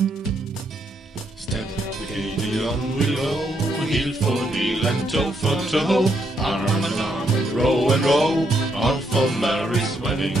Step gaily on we go, heel for heel and toe for toe, arm in arm and row and row, on for Mairi's wedding.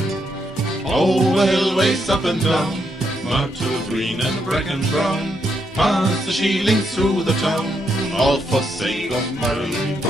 Oh, well, waist up and down, myrtle green and bracken brown, past the shielings through the town, all for sake of Mairi.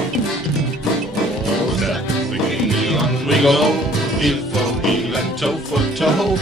Oh, step gaily on we go, heel for heel and toe for toe,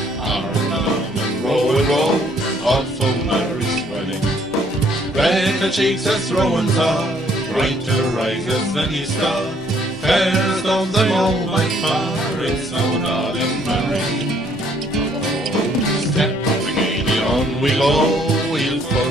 Red her cheeks as Rowan's are, brighter eyes than his star. Fairest of them all by far, it's our darling Mairi. Oh, step gaily on we go, heel for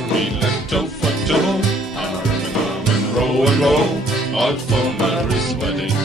toe for toe, arm in arm and row and row, all for Mairi's wedding.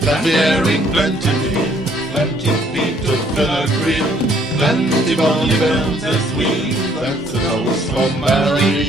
Bearing plenty meal, plenty feet to fill a creel, plenty bonny bells as we that's a toast for Mairi.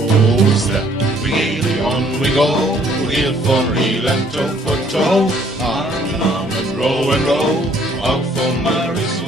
Oh, step gaily on we go, heel for heel and toe for toe, arm in arm and row and row, out for Mairi's.